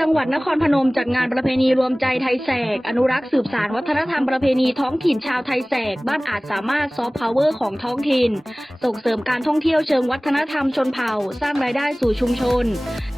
จังหวัดนครพนมจัดงานประเพณีรวมใจไทยแสก อนุรักษ์สืบสานวัฒนธรรมประเพณีท้องถิ่นชาวไทยแสก บ้านอาจสามารถซอฟต์พาวเวอร์ของท้องถิ่น ส่งเสริมการท่องเที่ยวเชิงวัฒนธรรมชนเผ่า สร้างรายได้สู่ชุมชน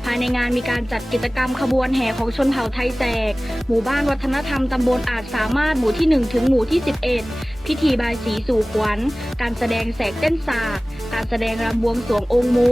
ภายในงานมีการจัดกิจกรรมขบวนแห่ของชนเผ่าไทยแสก หมู่บ้านวัฒนธรรมตำบลอาจสามารถหมู่ที่ 1 ถึงหมู่ที่ 11 พิธีบายสีสู่ขวัญ การแสดงแสกเต้นสาก การแสดงรำบวงสรวงองค์มู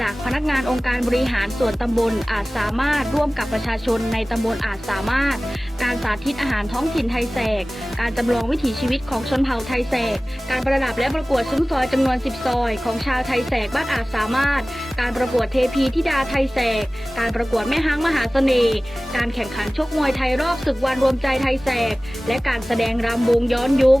จากพนักงานองค์การบริหารส่วนตำบลอาจสามารถร่วมกับประชาชนในตำบลอาจสามารถ การสาธิตอาหารท้องถิ่นไทยแสก การจำลองวิถีชีวิตของชนเผ่าไทยแสก การประดับและประกวดซุ้มซอยจำนวน 10 ซอย ของชาวไทยแสกบ้านอาจสามารถ การประกวดเทพีธิดาไทยแสก การประกวดแม่ฮังมหาเสน่ห์ การแข่งขันชกมวยไทยรอบศึกวันรวมใจไทยแสก และการแสดงรำวงย้อนยุค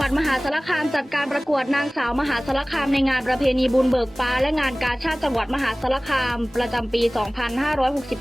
วัดมหาสารคามจัดการประกวดนางสาวมหาสารคามในงานประเพณีบุญเบิกฟ้าและงานกาชาติจังหวัดมหาสารคาม ประจำปี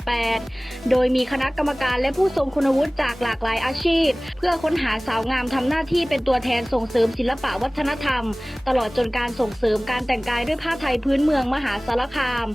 2568 โดยมีคณะกรรมการและผู้ทรงคุณวุฒิจากหลากหลายอาชีพ เพื่อค้นหาสาวงามทำหน้าที่เป็นตัวแทนส่งเสริมศิลปะวัฒนธรรม ตลอดจนการส่งเสริมการแต่งกายด้วยผ้าไทยพื้นเมืองมหาสารคาม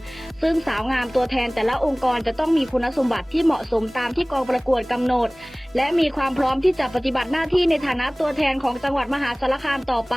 ซึ่งสาวงามตัวแทนแต่ละองค์กรจะต้องมีคุณสมบัติที่เหมาะสมตามที่กองประกวดกำหนด และมีความพร้อมที่จะปฏิบัติหน้าที่ในฐานะตัวแทนของจังหวัดมหาสารคามต่อไป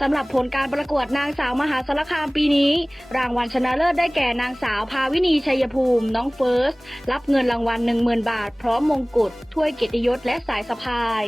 สำหรับผลการประกวดนางสาวมหาสารคามปีนี้ รางวัลชนะเลิศได้แก่นางสาวภาวินีชัยภูมิ น้องเฟิร์ส รับเงินรางวัล 10,000 บาท พร้อมมงกุฎถ้วยเกียรติยศและสายสะพาย